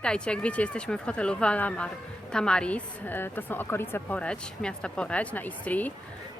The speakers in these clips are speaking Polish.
Witajcie, jak wiecie jesteśmy w hotelu Valamar Tamaris, E, to są okolice Poreć, miasta Poreć na Istrii.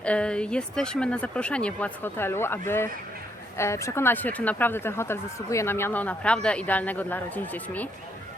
E, Jesteśmy na zaproszenie władz hotelu, aby e, przekonać się, czy naprawdę ten hotel zasługuje na miano naprawdę idealnego dla rodzin z dziećmi.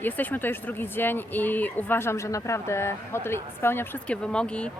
Jesteśmy tu już drugi dzień i uważam, że naprawdę hotel spełnia wszystkie wymogi,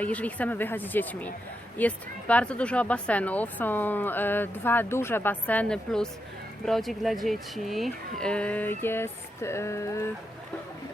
jeżeli chcemy wyjechać z dziećmi. Jest bardzo dużo basenów, są e, dwa duże baseny plus brodzik dla dzieci, e, jest e,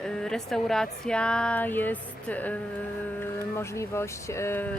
e, restauracja, jest e, możliwość e,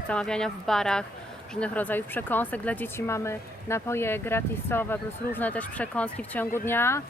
zamawiania w barach różnych rodzajów przekąsek dla dzieci. Mamy napoje gratisowe plus różne też przekąski w ciągu dnia.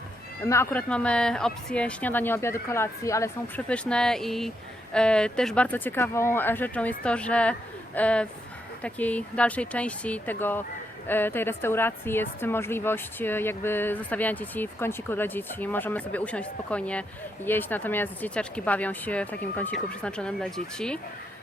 My akurat mamy opcję śniadania, obiadu, kolacji, ale są przepyszne i e, też bardzo ciekawą rzeczą jest to, że e, w takiej dalszej części tego, e, tej restauracji jest możliwość e, jakby zostawiania dzieci w kąciku dla dzieci. Możemy sobie usiąść spokojnie, jeść, natomiast dzieciaczki bawią się w takim kąciku przeznaczonym dla dzieci.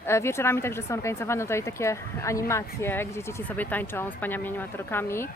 E, Wieczorami także są organizowane tutaj takie animacje, gdzie dzieci sobie tańczą z paniami animatorkami.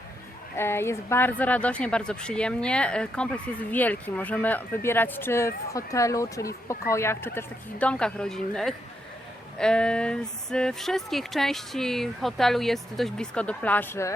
E, Jest bardzo radośnie, bardzo przyjemnie. E, Kompleks jest wielki. Możemy wybierać czy w hotelu, czyli w pokojach, czy też w takich domkach rodzinnych. E, Z wszystkich części hotelu jest dość blisko do plaży.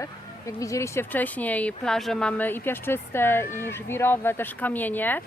Jak widzieliście wcześniej, plaże mamy i piaszczyste, i żwirowe, też kamienie.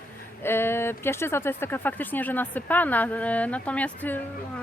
Piaszczysta to jest taka faktycznie, że nasypana, natomiast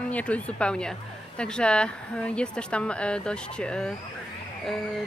nie czuć zupełnie. Także jest też tam dość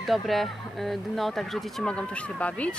dobre e, dno, także dzieci mogą też się bawić.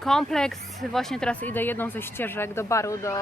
Kompleks, właśnie teraz idę jedną ze ścieżek do baru, do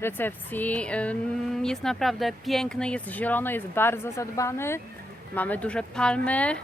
recepcji. Jest naprawdę piękny, jest zielono, jest bardzo zadbany. Mamy duże palmy,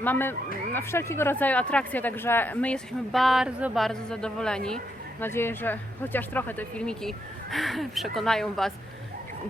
mamy no, wszelkiego rodzaju atrakcje, także my jesteśmy bardzo, bardzo zadowoleni. Mam nadzieję, że chociaż trochę te filmiki przekonają Was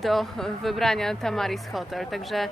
do wybrania Tamaris Hotel. Także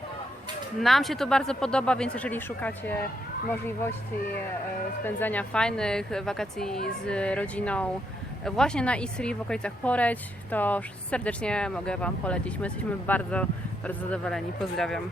nam się to bardzo podoba, więc jeżeli szukacie możliwości e, spędzania fajnych wakacji z rodziną właśnie na Istrii w okolicach Poreć, to serdecznie mogę Wam polecić. My jesteśmy bardzo, bardzo zadowoleni. Pozdrawiam.